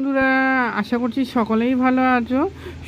বন্ধুরা, আশা করছি সকলেই ভালো আছো।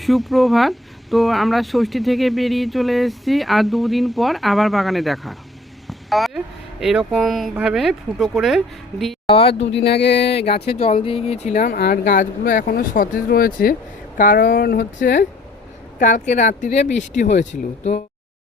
সুপ্রভাত। তো আমরা ষষ্ঠী থেকে বেরিয়ে চলে এসেছি। আর দুদিন পর আবার বাগানে দেখা। এরকমভাবে ফুটো করে দিয়ে আবার দুদিন আগে গাছে জল দিয়ে গিয়েছিলাম। আর গাছগুলো এখনও সতেজ রয়েছে। কারণ হচ্ছে, কালকে রাত্রিরে বৃষ্টি হয়েছিল। তো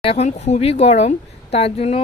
এখন খুবই গরম। তার জন্য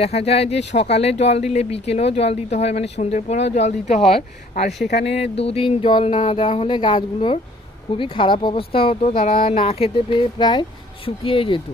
দেখা যায় যে সকালে জল দিলে বিকেলেও জল দিতে হয় মানে সন্ধ্যের পরেও জল দিতে হয়। আর সেখানে দুদিন জল না দেওয়া হলে গাছগুলোর খুবই খারাপ অবস্থা হতো, তারা না খেতে পেয়ে প্রায় শুকিয়ে যেত।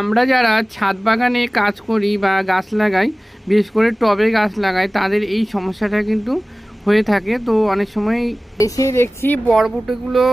আমরা যারা ছাদ বাগানে কাজ করি বা গাছ লাগাই, বিশেষ করে টবে গাছ লাগাই, তাদের এই সমস্যাটা কিন্তু হয়ে থাকে। তো অনেক সময় এসে দেখছি বরবটিগুলো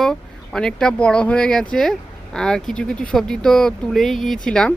অনেকটা বড় হয়ে গেছে, আর কিছু কিছু সবজি তো তুলেই গিয়েছিলাম।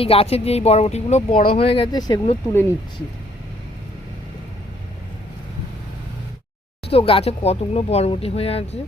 এই গাছের যে বরবটিগুলো বড় হয়ে গেছে, সেগুলো তুলে নিচ্ছি। তো গাছে কতগুলো বরবটি হয়ে আছে?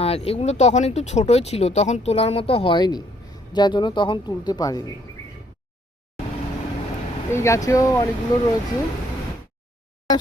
আর এগুলো তখন একটু ছোটই ছিল, তখন তোলার মতো হয়নি, যার জন্য তখন তুলতে পারিনি। এই গাছেও অনেকগুলো রয়েছে।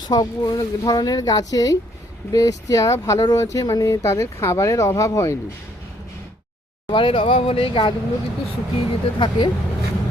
সব ধরনের গাছেই বেশ চেহারা ভালো রয়েছে মানে তাদের খাবারের অভাব হয়নি। খাবারের অভাব হলে গাছগুলো কিন্তু শুকিয়ে যেতে থাকে।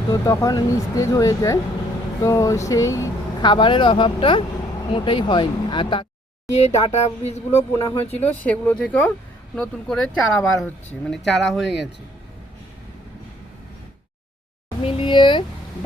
তো তখন নিস্তেজ হয়ে যায় তো সেই খাবারের অভাবটা মোটেই হয়নি। আর তার যে ডাটা বীজগুলো বোনা হয়েছিল, সেগুলো থেকেও নতুন করে চারা বার হচ্ছে মানে চারা হয়ে গেছে। মিলিয়ে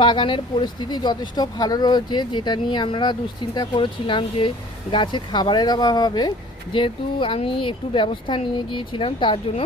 বাগানের পরিস্থিতি যথেষ্ট ভালো রয়েছে, যেটা নিয়ে আমরা দুশ্চিন্তা করেছিলাম যে গাছে খাবারের অভাব হবে। যেহেতু আমি একটু ব্যবস্থা নিয়ে গিয়েছিলাম, তার জন্য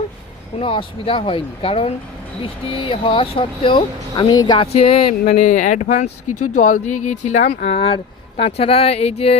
কোনো অসুবিধা হয়নি। কারণ বৃষ্টি হওয়া সত্ত্বেও আমি গাছে মানে অ্যাডভান্স কিছু জল দিয়ে গিয়েছিলাম। আর তাছাড়া এই যে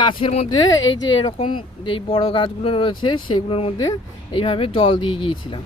গাছের মধ্যে, এই যে এরকম যেই বড় গাছগুলো রয়েছে, সেগুলোর মধ্যে এইভাবে জল দিয়ে গিয়েছিলাম।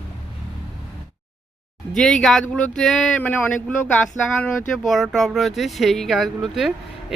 যেই গাছগুলোতে মানে অনেকগুলো গাছ লাগানো রয়েছে, বড় টব রয়েছে, সেই গাছগুলোতে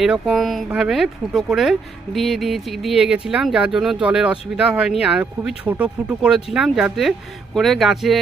এরকমভাবে ফুটো করে দিয়ে দিয়েছি, দিয়ে গেছিলাম, যার জন্য জলের অসুবিধা হয়নি। আর খুবই ছোট ফুটো করেছিলাম যাতে করে গাছে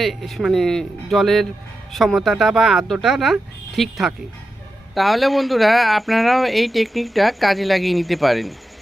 মানে জলের সমতাটা বা আর্দ্রতাটা ঠিক থাকে। তাহলে বন্ধুরা, আপনারাও এই টেকনিকটা কাজে লাগিয়ে নিতে পারেন।